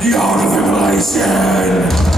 The art of immolation!